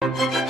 Thank you.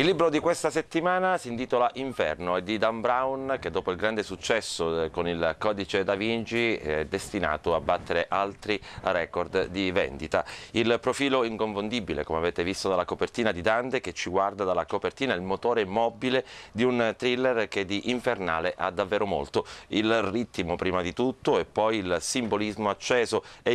Il libro di questa settimana si intitola Inferno, è di Dan Brown che dopo il grande successo eh, con il codice da Vinci è destinato a battere altri record di vendita. Il profilo inconfondibile, come avete visto dalla copertina di Dante, che ci guarda dalla copertina, il motore mobile di un thriller che di infernale ha davvero molto. Il ritmo prima di tutto e poi il simbolismo acceso e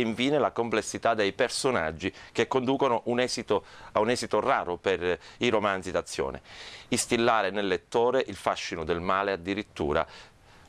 infine la complessità dei personaggi che conducono un esito, a un esito raro per i romanzi d'azione instillare nel lettore il fascino del male, addirittura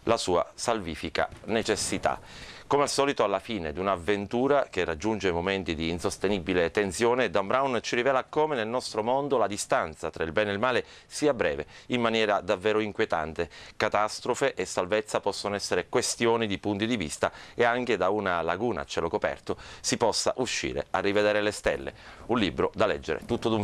la sua salvifica necessità. Come al solito alla fine di un'avventura che raggiunge momenti di insostenibile tensione, Dan Brown ci rivela come nel nostro mondo la distanza tra il bene e il male sia breve, in maniera davvero inquietante. Catastrofe e salvezza possono essere questioni di punti di vista e anche da una laguna a cielo coperto si possa uscire a rivedere le stelle. Un libro da leggere tutto d'un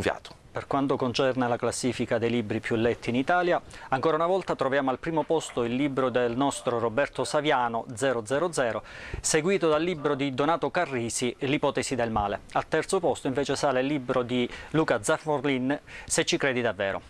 fiato. Per quanto concerne la classifica dei libri più letti in Italia, ancora una volta troviamo al primo posto il libro del nostro Roberto Saviano 000, seguito dal libro di Donato Carrisi L'ipotesi del male. Al terzo posto invece sale il libro di Luca Zafforlin Se ci credi davvero.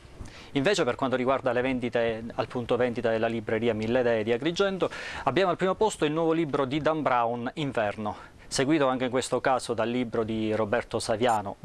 Invece per quanto riguarda le vendite al punto vendita della libreria Mille Dee di Agrigento, abbiamo al primo posto il nuovo libro di Dan Brown, Inverno seguito anche in questo caso dal libro di Roberto Saviano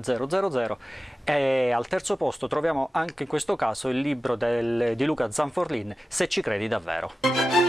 000 e al terzo posto troviamo anche in questo caso il libro del, di Luca Zanforlin Se ci credi davvero.